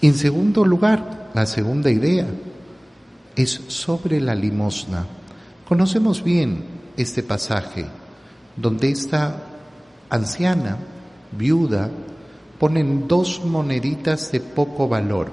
En segundo lugar, la segunda idea es sobre la limosna. Conocemos bien este pasaje donde esta anciana, viuda, ponen dos moneditas de poco valor.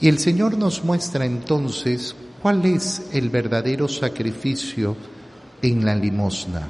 Y el Señor nos muestra entonces cuál es el verdadero sacrificio en la limosna.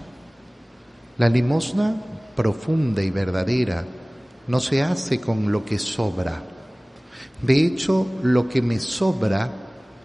La limosna profunda y verdadera no se hace con lo que sobra. De hecho, lo que me sobra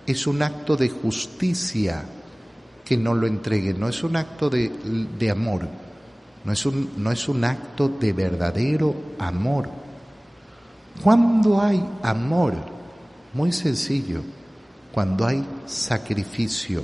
es un acto de justicia que no lo entregue, no es un acto de, amor, no es, un, no es un acto de verdadero amor. ¿Cuándo hay amor? Muy sencillo, cuando hay sacrificio.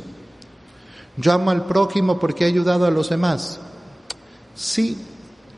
Yo amo al prójimo porque ha ayudado a los demás. Sí,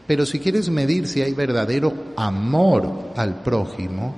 pero si quieres medir si hay verdadero amor al prójimo,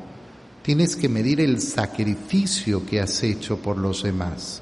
tienes que medir el sacrificio que has hecho por los demás.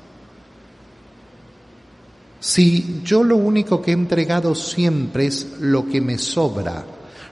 Si yo lo único que he entregado siempre es lo que me sobra,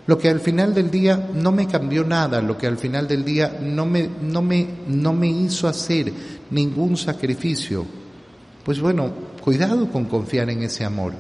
lo que al final del día no me cambió nada, lo que al final del día no me, no me, no me hizo hacer ningún sacrificio, pues bueno, cuidado con confiar en ese amor,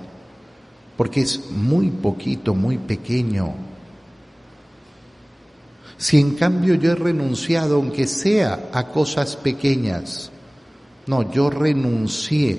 porque es muy poquito, muy pequeño. Si en cambio yo he renunciado, aunque sea a cosas pequeñas, no, yo renuncié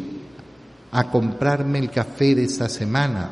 a comprarme el café de esta semana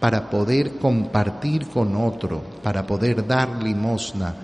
para poder compartir con otro, para poder dar limosna,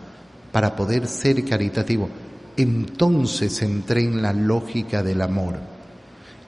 para poder ser caritativo. Entonces entré en la lógica del amor.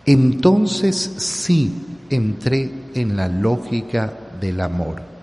Entonces sí entré en la lógica del amor.